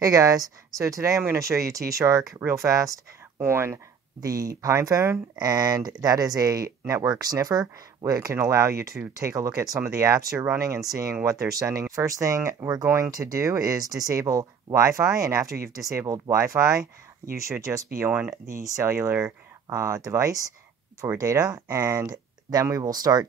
Hey guys, so today I'm going to show you T-Shark real fast on the PinePhone and that is a network sniffer It can allow you to take a look at some of the apps you're running and seeing what they're sending. First thing we're going to do is disable Wi-Fi and after you've disabled Wi-Fi you should just be on the cellular uh, device for data and then we will start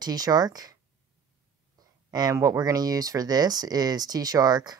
T-Shark and what we're going to use for this is T-Shark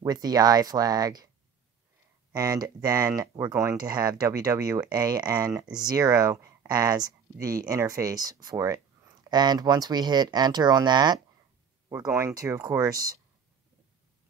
with the I flag. And then we're going to have WWAN0 as the interface for it. And once we hit enter on that, we're going to, of course,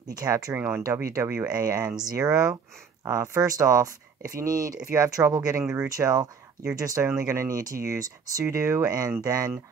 be capturing on WWAN0. Uh, first off, if you need, if you have trouble getting the root shell, you're just only going to need to use sudo and then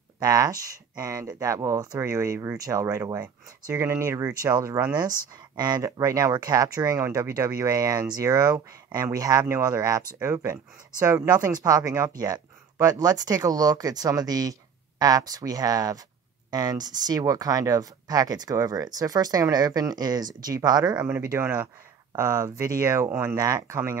bash and that will throw you a root shell right away. So you're going to need a root shell to run this and right now we're capturing on WWAN 0 and we have no other apps open. So nothing's popping up yet. But let's take a look at some of the apps we have and see what kind of packets go over it. So first thing I'm going to open is gPodder. I'm going to be doing a, a video on that coming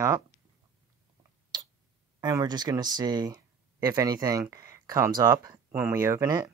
up. And we're just going to see if anything comes up when we open it.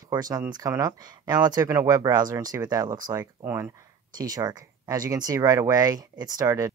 Of course, nothing's coming up. Now let's open a web browser and see what that looks like on T-Shark. As you can see right away, it started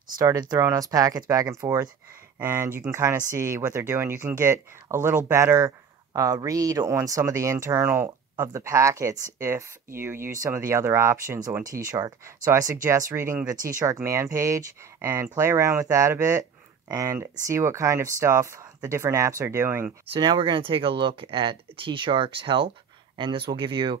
started throwing us packets back and forth, and you can kind of see what they're doing. You can get a little better uh, read on some of the internal of the packets if you use some of the other options on T-Shark. So I suggest reading the T-Shark man page and play around with that a bit and see what kind of stuff the different apps are doing. So now we're going to take a look at T-Shark's help and this will give you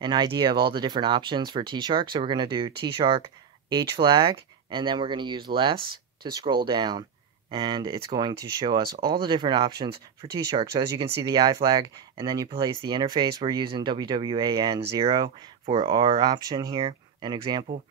an idea of all the different options for T-Shark. So we're going to do T-Shark H flag and then we're going to use less to scroll down and it's going to show us all the different options for T-Shark. So as you can see the I flag, and then you place the interface. We're using WWAN0 for our option here, an example.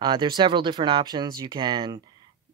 Uh, there's several different options. You can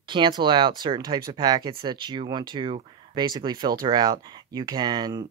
cancel out certain types of packets that you want to basically filter out. You can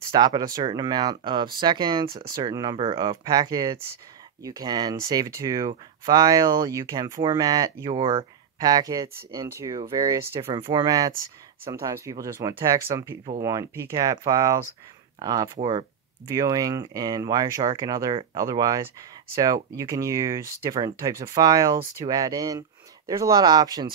stop at a certain amount of seconds, a certain number of packets. You can save it to file. You can format your packets into various different formats. Sometimes people just want text, some people want PCAP files uh, for viewing in Wireshark and other otherwise. So you can use different types of files to add in. There's a lot of options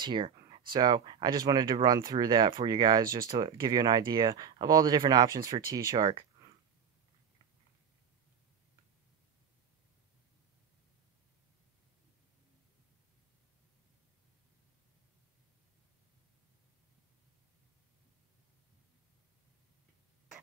here. So I just wanted to run through that for you guys just to give you an idea of all the different options for T-Shark.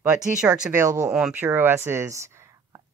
But T-Shark's available on PureOS's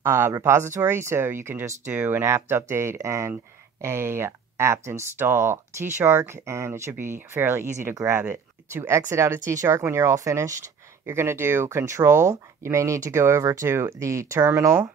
uh, repository, so you can just do an apt update and a apt install T-Shark, and it should be fairly easy to grab it. To exit out of T-Shark when you're all finished, you're going to do Control. You may need to go over to the terminal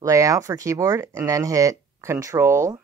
layout for keyboard, and then hit Control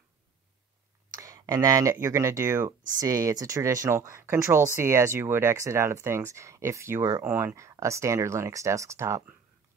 and then you're going to do C. It's a traditional Control C as you would exit out of things if you were on a standard Linux desktop.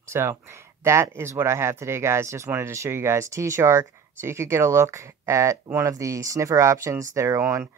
So that is what I have today, guys. Just wanted to show you guys T-Shark so you could get a look at one of the sniffer options that are on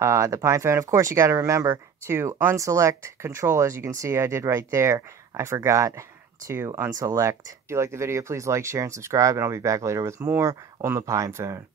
uh, the PinePhone. Of course, you got to remember to unselect Control, as you can see I did right there. I forgot to unselect. If you like the video, please like, share, and subscribe, and I'll be back later with more on the PinePhone.